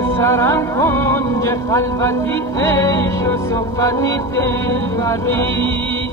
میسرم کنج خلوتی عیش و صحبتی دلبری.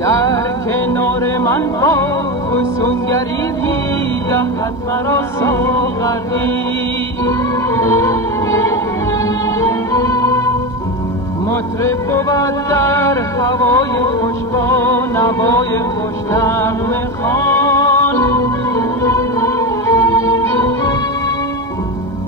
در کنار من با فسونگری می‌دهد مرا ساغری مطرب بود در هوای خوش با نوای خوش نغمه خان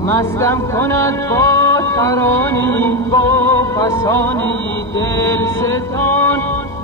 مستم کند با ترانی با فسانی دل ستان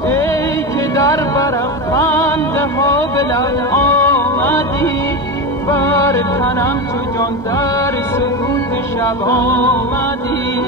ای که در برم خنده ها بلد آمدی بر تنم تو جان در سکوت شب آمدی.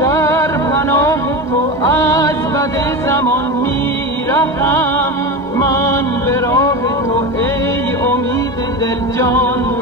در پناه تو از بد زمان میرهم من به راه تو ای امید دل جان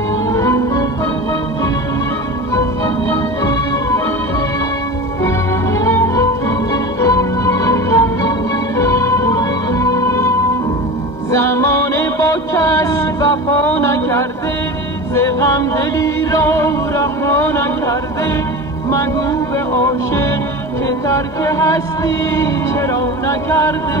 ز غم دلی را رها نکرده مگو به عاشق که ترک هستی چرا نکرده؟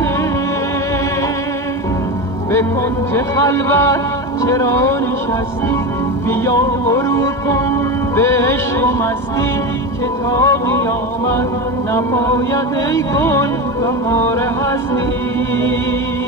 بکن که خلوت چرا نشستی بیا برو کن به عشق و مستی که تا قیامت نپاید ای گل بهار هستی.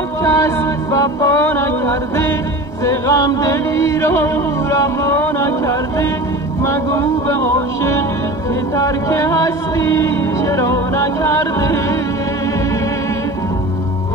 کس وفا نکرده ز غم دلی را رها نکرده. مگو به عاشق که ترک هستی چرا نکرده؟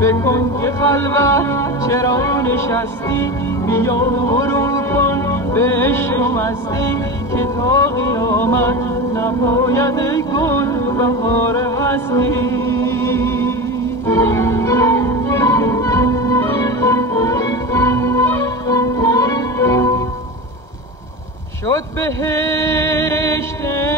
بکن که خلوت چرا نشستی بیا برو کن به عشق و مستی. که تا قیامت نپاید ای گل بهار هستی.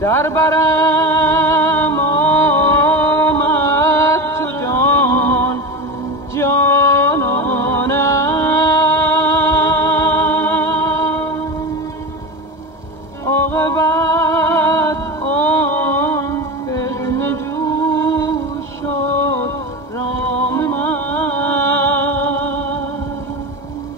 در برم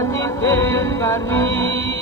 از این دل بردی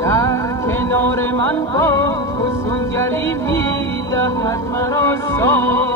در کنار من با حسونگری می‌دهد مرا سال